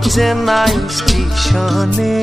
অচেনা স্টেশনে।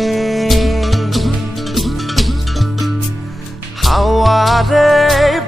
হাওয়ারে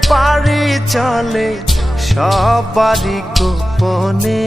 পারি চলে সবারই গোপনে।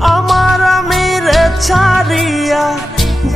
আমার আমিরে ছাড়িয়া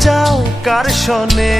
যাও কার শোনে।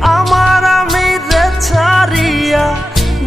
আমার আমিরে ছাড়িয়া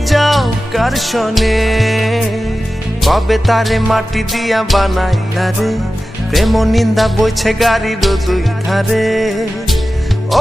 যাও কার শোনে। কবে তারে মাটি দিয়া বানাইলা রে। প্রেম নিন্দা বইছে গাড়ির দুই ধারে।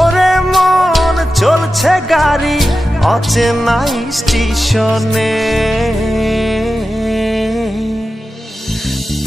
ওরে মন চলছে গাড়ি অচেনা স্টেশনে।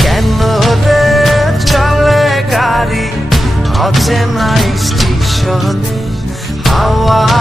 কেন রে চলে গাড়ি অচেনা স্টেশনে? হাওয়ারে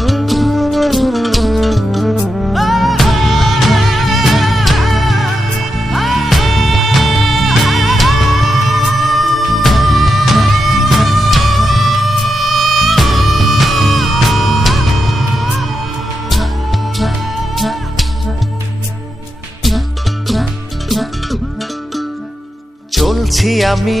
চলছি আমি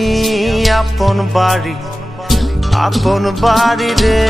আপন বাড়ি আপন বাড়ি রে।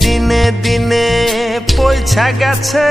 দিনে দিনে পয়সা গেছে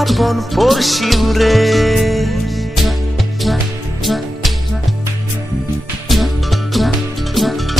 আপন পড়শিউ রে।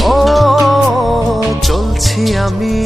ও, চলছি আমি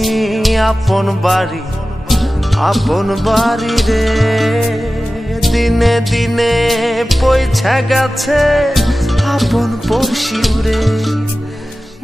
আপন বাড়ি আপন বাড়ি রে। দিনে দিনে পয়সা গেছে আপন পড়শিউ রে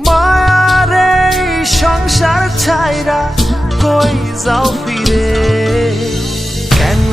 মায়ারে সংসার ছাইরা কই যাও ফিরে? কেন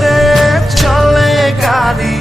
রে চলে গাড়ি?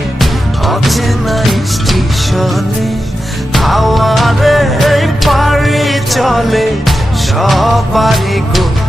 অচেনা স্টেশনে হাওয়ারে পাড়ি চলে, সবারই গোপনে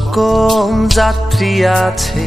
রকম যাত্রী আছে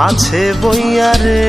আছে বইয়ারে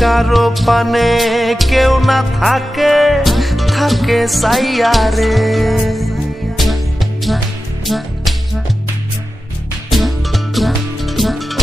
কারও পানে কেউ না থাকে থাকে সাইয়ারে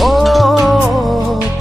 ও,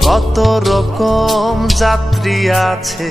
কত রকম যাত্রী আছে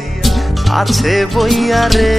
আছে বইয়ারে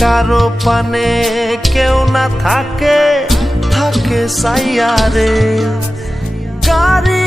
কারও পানে কেউ না থাকে থাকে সাইয়ারে গাড়ি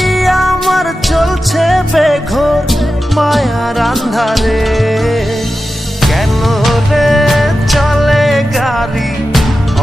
আমার চলছে বেঘর মায়ার আন্ধারে। কেন রে চলে গাড়ি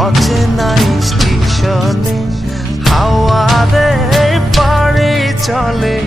অচেনা স্টেশনে? হাওয়ারে পাড়ি চলে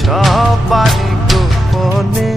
সবারই গোপনে।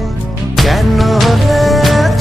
কেন রে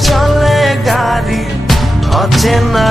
চলে গাড়ি অচেনা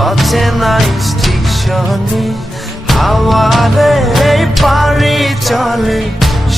অচেনা স্টেশনে হাওয়ারে পাড়ি চলে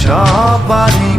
সবারই